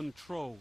control.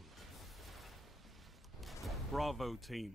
Bravo team.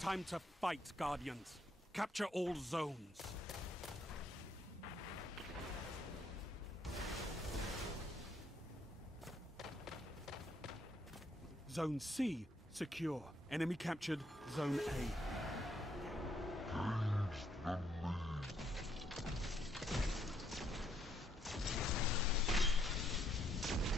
Time to fight, Guardians. Capture all zones. Zone C secure. Enemy captured Zone A.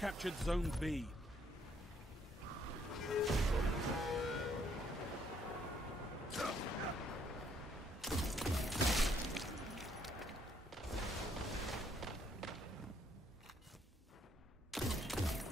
captured Zone B.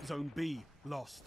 Zone B lost.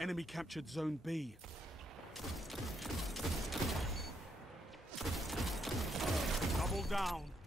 Enemy captured Zone B. down.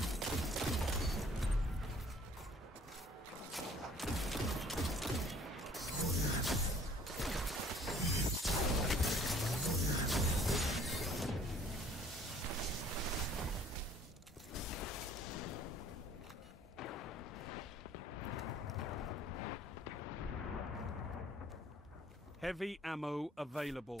Heavy ammo available.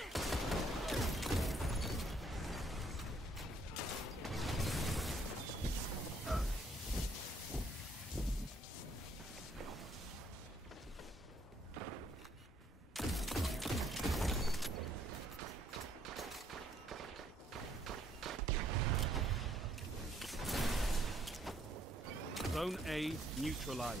Zone A neutralized.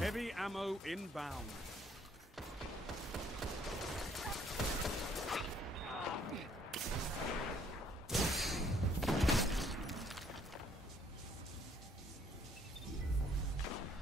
Heavy ammo inbound.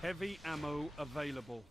Heavy ammo available.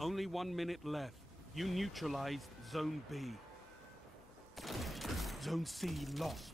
Only one minute left. You neutralized Zone B. Zone C lost.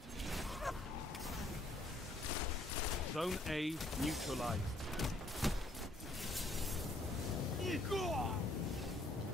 Zone A neutralized.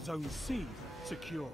Zone C secure.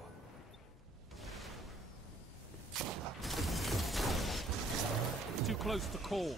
Too close to call.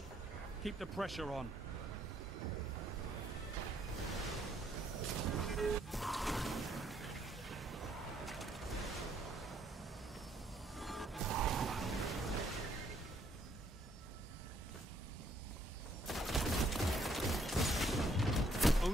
Keep the pressure on.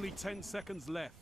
Only 10 seconds left.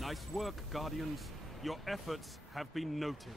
Nice work, Guardians. Your efforts have been noted.